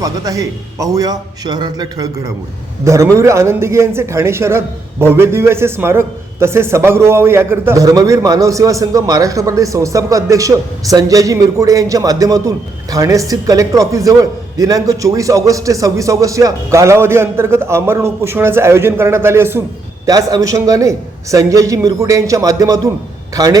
स्वागत आहे. पाहूया शहरातल्या ठळक घडामोडी. धर्मवीर आनंदगी यांचे ठाणे शहरात भव्य दिव्याचे स्मारक तसेच सभागृह व्हावे याकरिता धर्मवीर मानव सेवा संघ महाराष्ट्र प्रदेश संस्थापक अध्यक्ष संजयजी मिरकुडे यांच्या माध्यमातून ठाणे स्थित कलेक्टर ऑफिस जवळ दिनांक चोवीस ऑगस्ट ते सव्वीस ऑगस्ट या कालावधी अंतर्गत आमरण उपोषणाचे आयोजन करण्यात आले असून त्याच अनुषंगाने संजयजी मिरकुटे यांच्या माध्यमातून ठाणे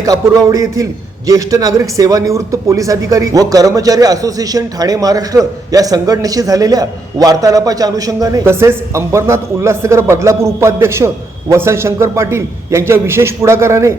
कापूरवावडी येथील ज्येष्ठ नागरिक सेवानिवृत्त पोलीस अधिकारी व कर्मचारी असोसिएशन ठाणे महाराष्ट्र या संघटनेशी झालेल्या वार्तालापाच्या अनुषंगाने तसेच अंबरनाथ उल्हासनगर बदलापूर उपाध्यक्ष वसंत शंकर पाटील यांच्या विशेष पुढाकाराने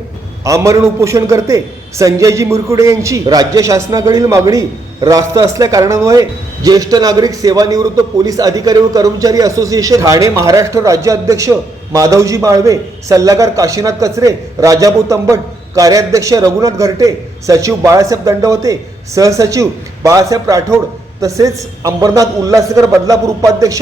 आमरण उपोषण करते संजयजी मुरकुडे यांची राज्य शासनाकडील मागणी रास्त असल्या कारणामुळे ज्येष्ठ नागरिक सेवानिवृत्त पोलीस अधिकारी व कर्मचारी असोसिएशन ठाणे महाराष्ट्र राज्य अध्यक्ष माधवजी माळवे सल्लागार काशीनाथ कचरे राजाभाऊ तंबट कार्याध्यक्ष रघुनाथ घरटे सचिव बाळासाहेब दंडवते सहसचिव बाळासाहेब राठोड तसेच अंबरनाथ उल्हासनगर बदलापूर उपाध्यक्ष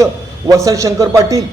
वसंत शंकर पाटील.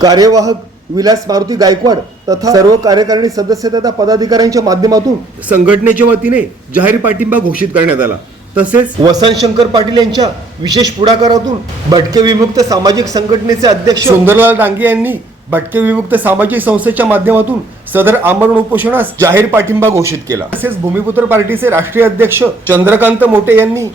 कार्यवाहक विलास मारुती गायकवाड तथा सर्व कार्यकारिणी सदस्य तथा पदाधिकाऱ्यांच्या माध्यमातून संघटनेच्या वतीने जाहीर पाठिंबा घोषित करण्यात आला. तसेच वसंत शंकर पाटील यांच्या विशेष पुढाकारातून भटके विमुक्त सामाजिक संघटनेचे अध्यक्ष सुंदरलाल डांगे यांनी भटके विमुक्त सामाजिक संस्थेच्या माध्यमातून सदर आमरण उपोषणास जाहीर पाठिंबा घोषित केला. तसेच भूमिपुत्र पार्टीचे राष्ट्रीय अध्यक्ष चंद्रकांत मोटे यांनी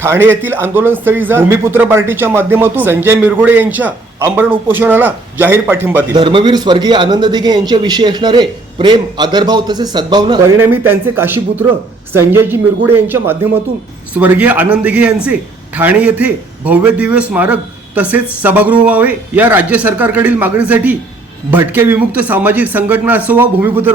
ठाणे येथील आंदोलन स्थळी जाऊन भूमिपुत्र पार्टीच्या माध्यमातून संजय मिरगुडे यांच्या आमरण उपोषणाला जाहीर पाठिंबा दिला. धर्मवीर स्वर्गीय आनंद दिघे यांच्याविषयी असणारे प्रेम आदरभाव तसेच सद्भावना परिणामी त्यांचे काशीपुत्र संजयजी मिरगुडे यांच्या माध्यमातून स्वर्गीय आनंद दिघे यांचे ठाणे येथे भव्य दिव्य स्मारक तसेच सभागृह व्हावे या राज्य सरकारकडील मागणीसाठी भटके विमुक्त सामाजिक संघटना असो वा भूमिपुत्र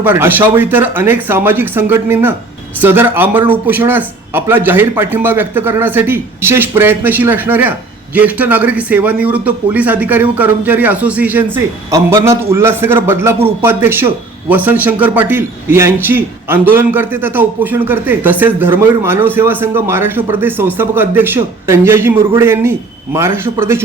पार्टी अशा व इतर अनेक सामाजिक संघटनेना सदर आमरण उपोषणास आपला जाहीर पाठिंबा व्यक्त करण्यासाठी विशेष प्रयत्नशील असणाऱ्या ज्येष्ठ नागरिक सेवानिवृत्त पोलीस अधिकारी व कर्मचारी असोसिएशनचे अंबरनाथ उल्हासनगर बदलापूर उपाध्यक्ष वसंत शंकर पाटील यांची आंदोलन करते तथा उपोषण करते तसेच धर्मवीर मानव सेवा संघ महाराष्ट्र प्रदेश संस्थापक अध्यक्ष संजयजी मुरगुडे यांनी महाराष्ट्र प्रदेश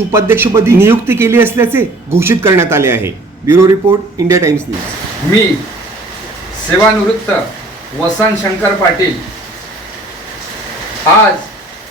उपाध्यक्षपदी नियुक्ती केली असल्याचे घोषित करण्यात आले आहे. Bureau report India Times news. मी सेवानिवृत्त वसंत शंकर पाटील. आज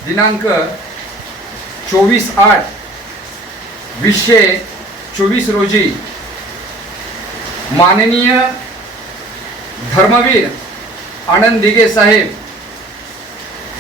दिनांक चोवीस आठ वीसशे चोवीस रोजी. माननीय धर्मवीर आनंद दिघे साहेब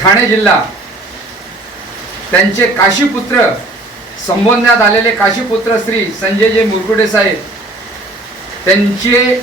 ठाणे जिल्हा. त्यांचे काशीपुत्र संबोधण्यात आलेले काशीपुत्र श्री संजयजी मुरगुडे साहेब त्यांचे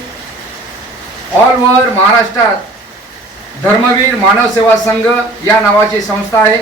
ऑल ओव्हर महाराष्ट्रात धर्मवीर मानव सेवा संघ या नावाची संस्था आहे.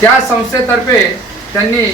त्या संस्थेतर्फे त्यांनी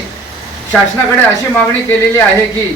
शासनाकडे अशी मागणी केलेली आहे की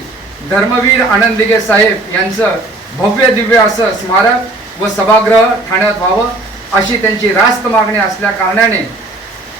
धर्मवीर आनंद दिघे साहेब यांचं भव्य दिव्य असं स्मारक व सभागृह ठाण्यात व्हावं अशी त्यांची रास्त मागणी असल्या कारणाने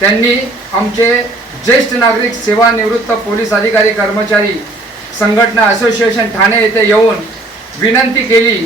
त्यांनी आमचे ज्येष्ठ नागरिक सेवानिवृत्त पोलीस अधिकारी कर्मचारी संघटना असोसिएशन ठाणे येथे येऊन विनंती केली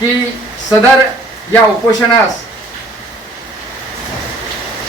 की सदर या उपोषणास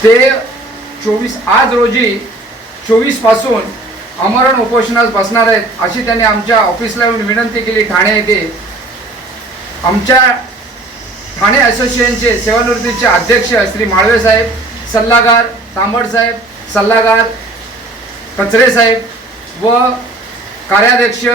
ते चोवीस आज रोजी चोवीसपासून उपोषणास बसणार आहेत अशी त्यांनी आमच्या ऑफिसला येऊन विनंती केली ठाणे येथे. आमच्या ठाणे असोसिएशनचे सेवानिवृत्तीचे अध्यक्ष श्री माळवे साहेब सल्लागार तांबड साहेब सल्लागार कचरे साहेब व कार्याध्यक्ष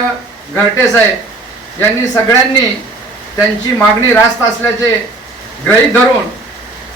घरटे साहेब यांनी सगळ्यांनी त्यांची मागणी रास्त असल्याचे गृहीत धरून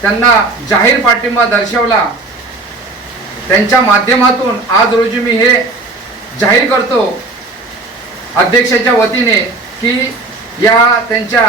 त्यांना जाहीर पाठिंबा दर्शवला. त्यांच्या माध्यमातून आज रोजी मी हे जाहीर करतो अध्यक्षाच्या वतीने की या त्यांच्या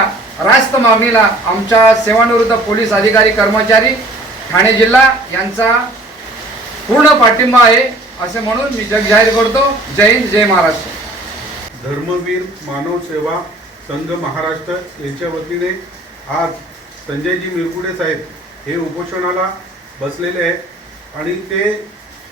रास्त मागणीला आमच्या सेवानिवृत्त पोलीस अधिकारी कर्मचारी ठाणे जिल्हा यांचा पूर्ण पाठिंबा आहे. असे म्हणून मी जग जाहीर करतो. जय हिंद जय महाराष्ट्र. धर्मवीर मानव सेवा संघ महाराष्ट्र यांच्या वतीने आज संजयजी मिरकुडे साहेब हे उपोषणाला बसलेले आहेत आणि ते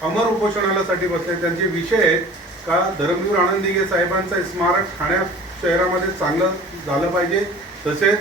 अमर उपोषणालासाठी बसले त्यांचे विषय आहेत का धर्मवीर आनंद साहेबांचं स्मारक ठाण्या शहरामध्ये चांगलं झालं पाहिजे तसेच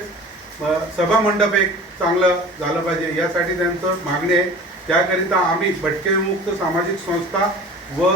सभामंडप सभा मंडप एक चांगलं झालं पाहिजे यासाठी त्यांचं मागणी आहे. त्याकरिता आम्ही भटकेमुक्त सामाजिक संस्था व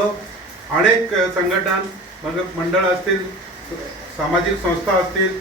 अनेक संघटन मग मंडळ असतील सामाजिक संस्था असतील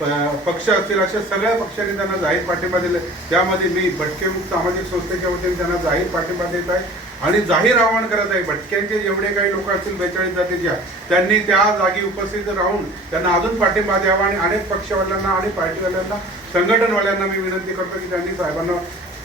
प- पक्ष असतील अशा सगळ्या पक्षांनी त्यांना जाहीर पाठिंबा दिला. त्यामध्ये मी भटकेमुक्त सामाजिक संस्थेच्या वतीने त्यांना जाहीर पाठिंबा देत आहे आणि जाहीर आवाहन करत आहे भटक्यांचे जेवढे काही लोक असतील बेचाळीस जातीच्या त्यांनी त्या जागी उपस्थित राहून त्यांना अजून पाठिंबा द्यावा आणि अनेक पक्षवाल्यांना आणि पार्टीवाल्यांना संघटनवाल्यांना मी विनंती करतो की त्यांनी साहेबांना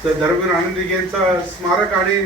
तर धर्मवीर आनंद दिघे यांचं स्मारक आणि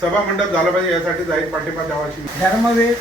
सभा मंडप झालं पाहिजे यासाठी जाहीर पाठिंबा द्यावा अशी धर्मवीर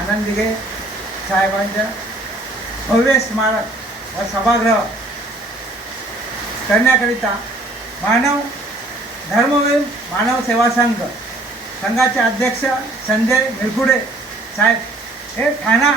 आनंद दिघे साहेबांच्या भव्य स्मारक व सभागृह करण्याकरिता मानव धर्मवीर मानव सेवा संघ संघाचे अध्यक्ष संजय मिरकुडे साहेब हे ठाणा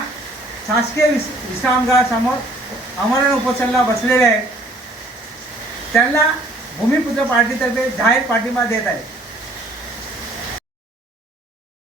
शासकीय विस विश्रामगृहासमोर आमरण उपोषणाला बसलेले आहेत. त्यांना भूमिपुत्र पार्टीतर्फे जाहीर पाठिंबा देत आहे